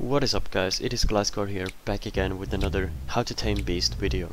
What is up guys, it is Glyzkore here, back again with another How to Tame Beast video.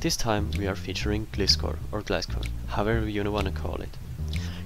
This time we are featuring Gliscor, or Gliscor, however you wanna call it.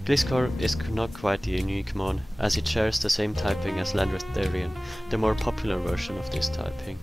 Gliscor is not quite a unique mon, as it shares the same typing as Landorus Therian, the more popular version of this typing.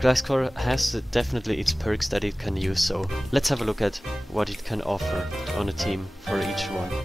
Gliscor has definitely its perks that it can use, so let's have a look at what it can offer on a team for each one.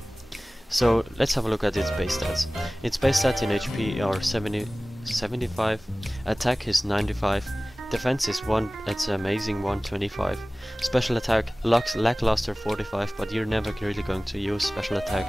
So let's have a look at its base stats. Its base stats in HP are 70, 75, attack is 95, defense is 1, it's amazing 125, special attack lacks lackluster 45 but you're never really going to use special attack.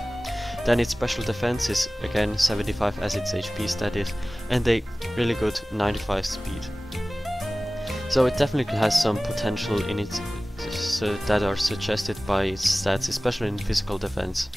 Then its special defense is again 75 as its HP stat is and a really good 95 speed. So it definitely has some potential in it so that are suggested by its stats, especially in physical defense.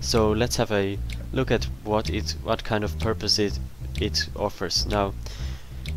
So let's have a look at what it what kind of purpose it it offers. Now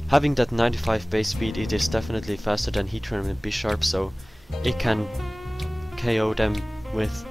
having that 95 base speed it is definitely faster than Heatran and Bisharp so it can KO them with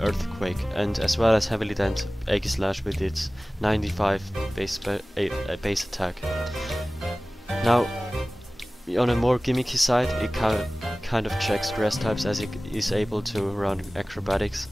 Earthquake and as well as heavily dent Aegislash with its 95 base, base attack. Now on a more gimmicky side it kind of checks grass types as it is able to run acrobatics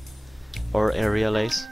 or aerial ace,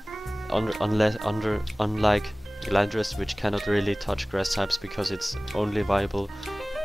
under, unless, under, unlike Landorus which cannot really touch grass types because it's only viable,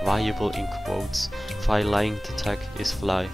viable in quotes, flying attack is fly,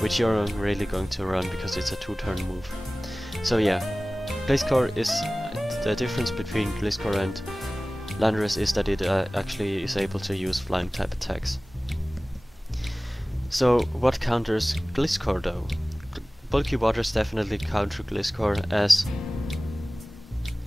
which you're really going to run because it's a two turn move. So yeah, Gliscor is, the difference between Gliscor and Landorus is that it uh, actually is able to use flying type attacks. So what counters Gliscor though? Bulky waters definitely counter Gliscor as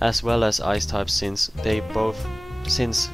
as well as ice types since they both since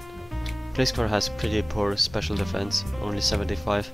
Gliscor has pretty poor special defense, only 75,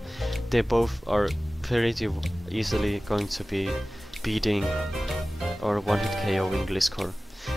they both are pretty easily going to be beating or one-hit KOing Gliscor.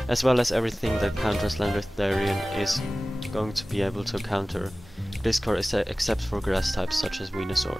As well as everything that counters Landorus Therian is going to be able to counter Gliscor except for grass types such as Venusaur.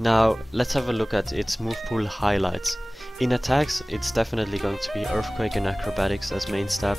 Now let's have a look at its move pool highlights. In attacks it's definitely going to be Earthquake and Acrobatics as main stab.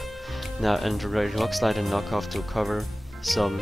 Now and Rock Slide and Knockoff to cover some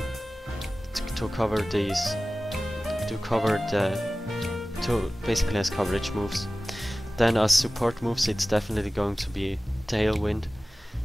to cover these to cover the to basically as coverage moves. Then as support moves it's definitely going to be Tailwind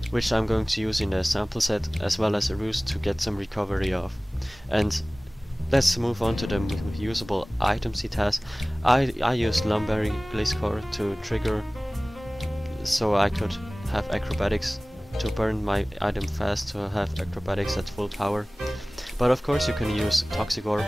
which I'm going to use in the sample set as well as a roost to get some recovery off. And Let's move on to the usable items it has. I, I used Lum Berry Gliscor to trigger so I could have acrobatics to burn my item fast to have acrobatics at full power. But of course you can use Toxic Orb,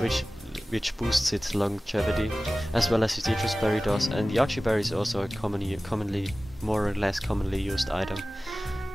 which which boosts its longevity, as well as Sitrus Berry does, and the Yache Berry is also a commonly, commonly, more or less commonly used item,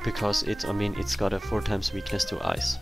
because it, I mean, it's got a 4 times weakness to ice.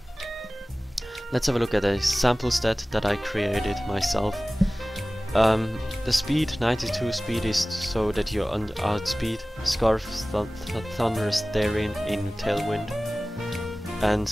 Let's have a look at a sample stat that I created myself. Um, the speed, 92 speed is so that you're outspeed Scarf th th Thundurus Therian in Tailwind. And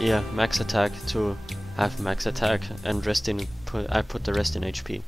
yeah, max attack to have max attack and rest in I put the rest in HP.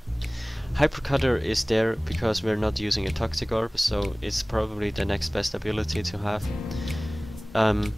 Hypercutter is there because we're not using a Toxic Orb, so it's probably the next best ability to have. Um,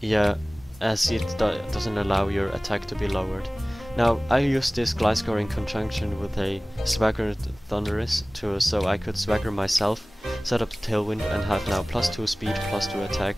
yeah, as it do doesn't allow your attack to be lowered. Now, I used this Gliscor in conjunction with a Swagger Thundurus to, so I could Swagger myself, set up the Tailwind and have now plus 2 speed, plus 2 attack,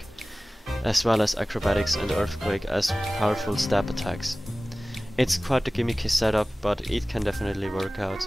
as well as Acrobatics and Earthquake as powerful stab attacks. It's quite a gimmicky setup, but it can definitely work out.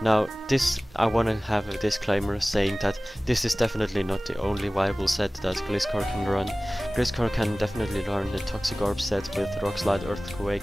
Now, this I want to have a disclaimer saying that this is definitely not the only viable set that Gliscor can run. Gliscor can definitely run the Toxic Orb set with Rock Slide, Earthquake,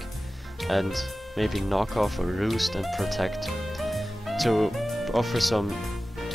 and maybe Knockoff or Roost and Protect to offer some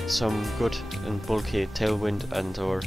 some good and bulky Tailwind and or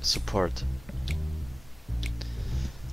support.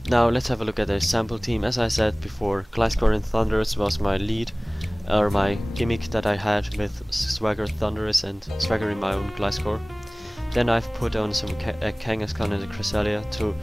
Now let's have a look at the sample team. As I said before, Gliscor and Thundurus was my lead or my gimmick that I had with Swagger Thundurus and Swagger in my own Gliscor. Then I've put on some Ka uh, Kangaskhan and a Cresselia to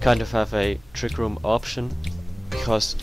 kind of have a Trick Room option, because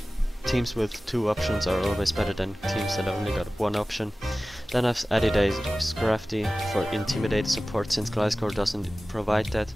teams with two options are always better than teams that only got one option. Then I've added a Scrafty for Intimidate support since Gliscor doesn't provide that,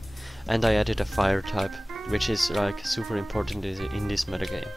and I added a Fire type which is like super important in in this metagame.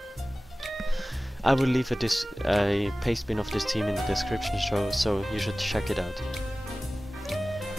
I will leave a, dis a paste bin of this team in the description show, so you should check it out.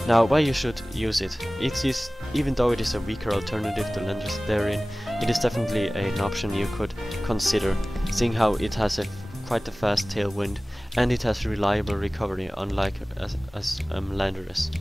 Now, why you should use it? It is, even though it is a weaker alternative to Landorus Therian, it is definitely an option you could consider, seeing how it has a quite a fast tailwind and it has reliable recovery, unlike as, as um, Landorus.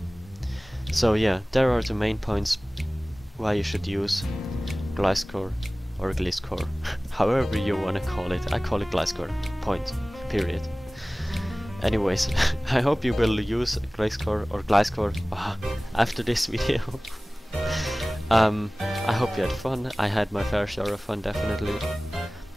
So yeah, there are the main points why you should use Gliscor or Gliscor, however you wanna call it. I call it Gliscor. Point. Period. Anyways, I hope you will use Gliscor or Gliscor uh, after this video. um, I hope you had fun. I had my fair share of fun, definitely.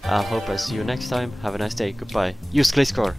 I hope I see you next time. Have a nice day. Goodbye. Use Gliscor!